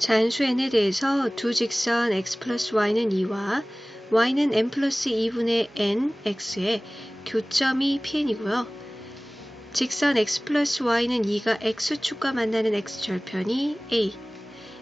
자연수 n에 대해서 두 직선 x 플러스 y는 2와 y는 n 플러스 2분의 n x의 교점이 pn이고요. 직선 x 플러스 y는 2가 x축과 만나는 x절편이 a.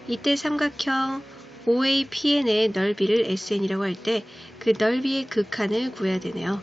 이때 삼각형 OAPN의 넓이를 SN이라고 할 때 그 넓이의 극한을 구해야 되네요.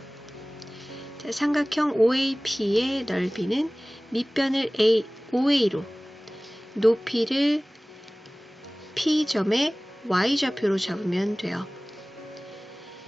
자, 삼각형 OAP의 넓이는 밑변을 A, OA로 높이를 P점의 Y좌표로 잡으면 돼요.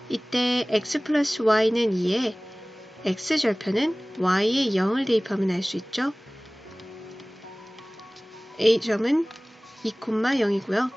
이때 X 플러스 Y는 2에 X절편은 Y에 0을 대입하면 알 수 있죠. A점은 2,0이고요.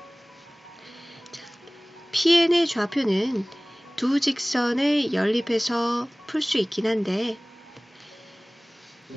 PN의 좌표는 두 직선을 연립해서 풀 수 있긴 한데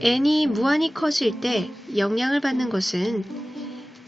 n이 무한히 커질 때 영향을 받는 것은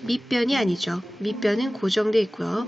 밑변이 아니죠. 밑변은 고정되어 있고요.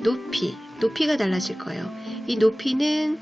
높이, 높이가 달라질 거예요. 이 높이는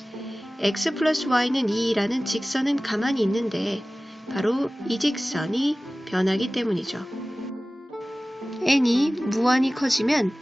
x 플러스 y는 2라는 직선은 가만히 있는데 바로 이 직선이 변하기 때문이죠. n이 무한히 커지면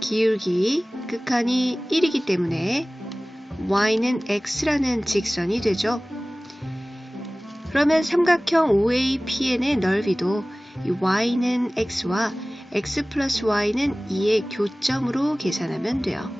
기울기 극한이 1이기 때문에 y는 x라는 직선이 되죠. 그러면 삼각형 OAPN의 넓이도 이 y는 x와 x 플러스 y는 2의 교점으로 계산하면 돼요.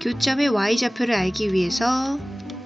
교점의 y좌표를 알기 위해서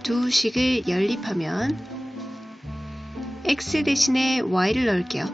두 식을 연립하면 x 대신에 y를 넣을게요.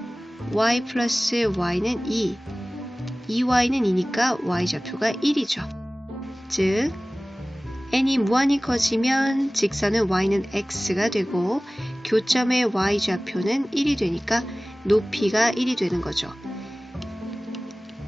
y 플러스 y는 2, 2y는 2니까 y좌표가 1이죠. 즉 n이 무한히 커지면 직선은 y는 x가 되고 교점의 y좌표는 1이 되니까 높이가 1이 되는 거죠.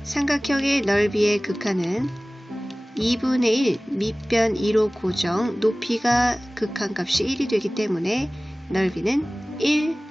삼각형의 넓이의 극한은 2분의 1 밑변 2로 고정 높이가 극한값이 1이 되기 때문에 넓이는 1